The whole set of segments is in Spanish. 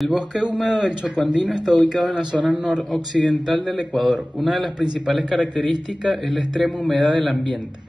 El bosque húmedo del Chocoandino está ubicado en la zona noroccidental del Ecuador. Una de las principales características es la extrema humedad del ambiente.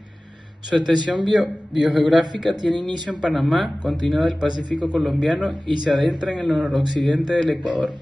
Su extensión biogeográfica tiene inicio en Panamá, continúa del Pacífico colombiano y se adentra en el noroccidente del Ecuador.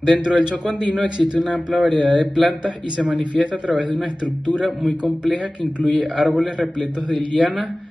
Dentro del Chocoandino existe una amplia variedad de plantas y se manifiesta a través de una estructura muy compleja que incluye árboles repletos de lianas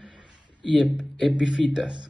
y epifitas.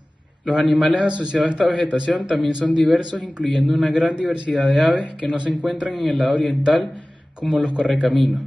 Los animales asociados a esta vegetación también son diversos, incluyendo una gran diversidad de aves que no se encuentran en el lado oriental, como los correcaminos,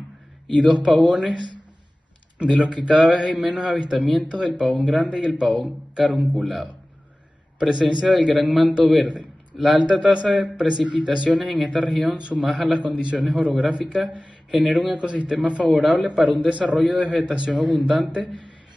y dos pavones, de los que cada vez hay menos avistamientos del pavón grande y el pavón carunculado. Presencia del gran manto verde. La alta tasa de precipitaciones en esta región, sumadas a las condiciones orográficas, genera un ecosistema favorable para un desarrollo de vegetación abundante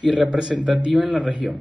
y representativa en la región.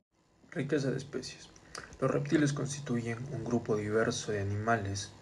Riqueza de especies. Los reptiles constituyen un grupo diverso de animales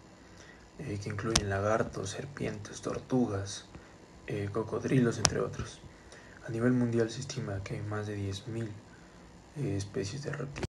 eh, que incluyen lagartos, serpientes, tortugas, eh, cocodrilos, entre otros. A nivel mundial se estima que hay más de 10.000 eh, especies de reptiles.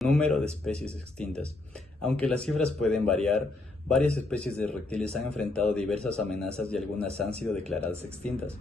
Número de especies extintas. Aunque las cifras pueden variar, varias especies de reptiles han enfrentado diversas amenazas y algunas han sido declaradas extintas.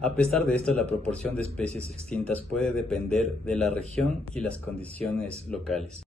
A pesar de esto, la proporción de especies extintas puede depender de la región y las condiciones locales.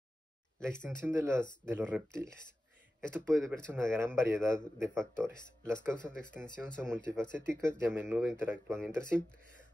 La extinción de, las, de los reptiles. Esto puede deberse a una gran variedad de factores. Las causas de extinción son multifacéticas y a menudo interactúan entre sí.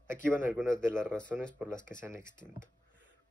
Aquí van algunas de las razones por las que se han extinto.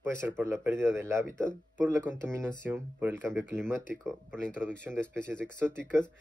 Puede ser por la pérdida del hábitat, por la contaminación, por el cambio climático, por la introducción de especies exóticas,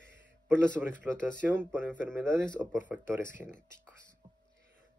por la sobreexplotación, por enfermedades o por factores genéticos.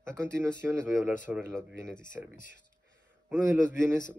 A continuación les voy a hablar sobre los bienes y servicios. Uno de los bienes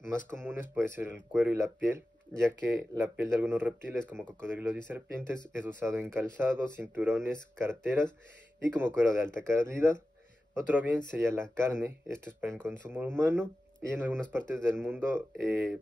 más comunes puede ser el cuero y la piel, ya que la piel de algunos reptiles como cocodrilos y serpientes es usado en calzados, cinturones, carteras y como cuero de alta calidad. Otro bien sería la carne, esto es para el consumo humano y en algunas partes del mundo eh,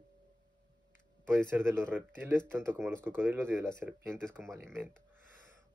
puede ser de los reptiles, tanto como los cocodrilos y de las serpientes como alimento.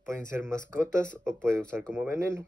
Pueden ser mascotas o puede usar como veneno.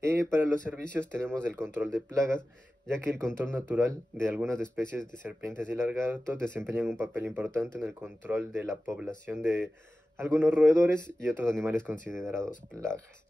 Y para los servicios tenemos el control de plagas, ya que el control natural de algunas especies de serpientes y lagartos desempeñan un papel importante en el control de la población de algunos roedores y otros animales considerados plagas.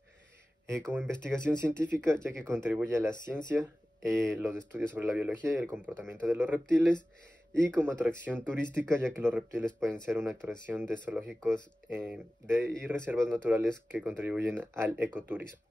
Eh, como investigación científica, ya que contribuye a la ciencia, eh, los estudios sobre la biología y el comportamiento de los reptiles, y como atracción turística, ya que los reptiles pueden ser una atracción de zoológicos eh, y reservas naturales que contribuyen al ecoturismo.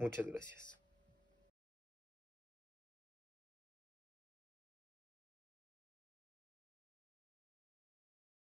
Muchas gracias.